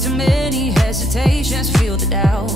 too many hesitations. Feel the doubt,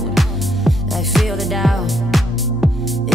I feel the doubt.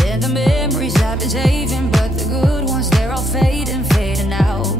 And the memories I've been saving, but the good ones, they're all fading, fading out.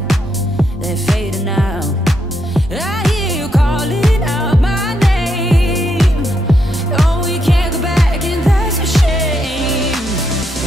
They're fading out. I hear you calling out my name. Oh, we can't go back, and that's a shame.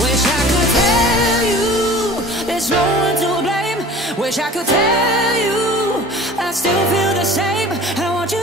Wish I could tell you there's no one to blame. Wish I could tell you I still feel the same. I want you.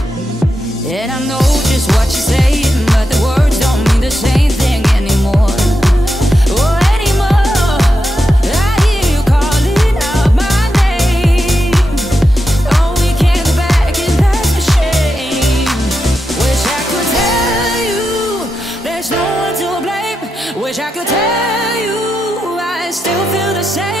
say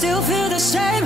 still feel the same.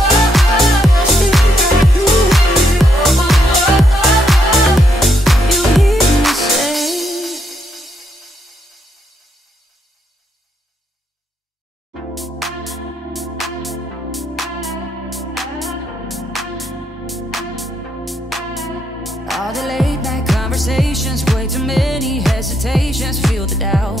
way too many hesitations. Feel the doubt,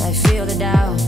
I feel the doubt.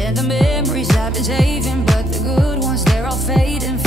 And the memories I've been saving, but the good ones, they're all fading.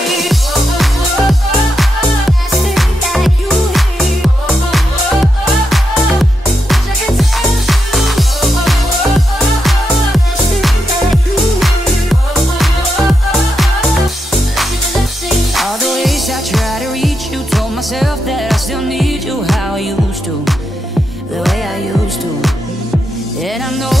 And I know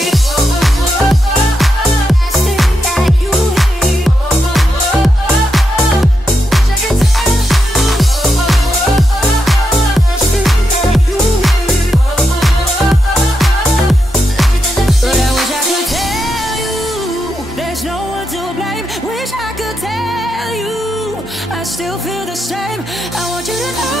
Still feel the same. I want you to know.